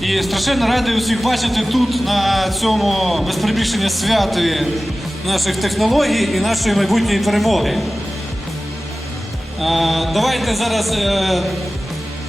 І страшенно радий усіх бачити тут, на цьому без перебільшення святі наших технологій і нашої майбутньої перемоги. Давайте зараз е,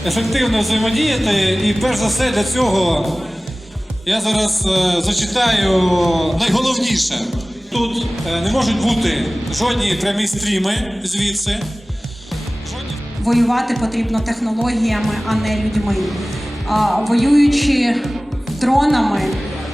ефективно взаємодіяти. І перш за все для цього я зараз е, зачитаю найголовніше. Тут е, не можуть бути жодні прямі стріми звідси. Воювати потрібно технологіями, а не людьми. Воюючи дронами,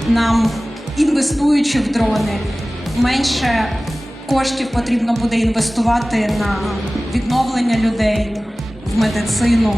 нам інвестуючи в дрони, менше коштів потрібно буде інвестувати на відновлення людей в медицину.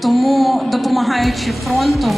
Тому, допомагаючи фронту,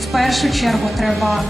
в першу чергу треба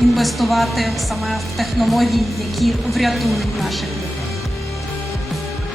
інвестувати саме в технології, які врятують наших людей.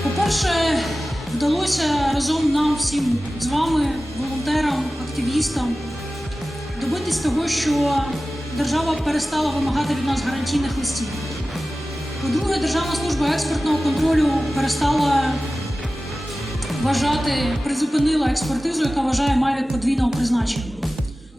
По-перше, вдалося разом нам всім з вами, волонтерам, активістам, добитись того, що держава перестала вимагати від нас гарантійних листів. По-друге, Державна служба експортного контролю перестала вважати, призупинила експертизу, яка вважає Мавік подвійного призначення,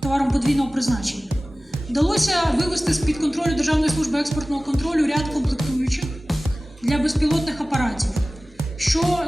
товаром подвійного призначення. Вдалося вивести з-під контролю Державної служби експортного контролю ряд комплектуючих для безпілотних апаратів, що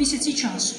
місяці часу.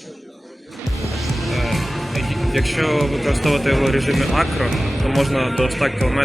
Е, Якщо використовувати його в режимі акро, то можна до 100 км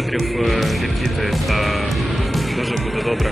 летіти та дуже буде добре.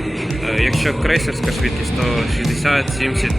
Е, Якщо крейсерська швидкість, то 60-70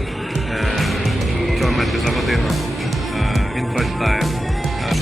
км за годину е, він пролітає. Е,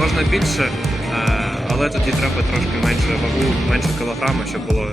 Можна більше, е, але тоді треба трошки менше вагу, менше кілограми, щоб було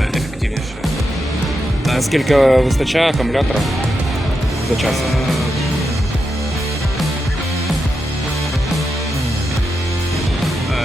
е, ефективніше. Наскільки вистачає акумулятора за час?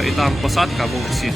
Е, І там посадка або всі.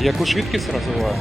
Яку швидкість розвиває?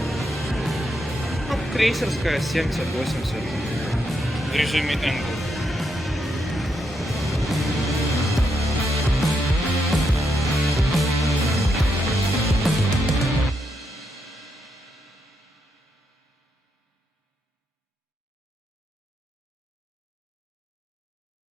Ну, крейсерская 70-80 в режиме Angle.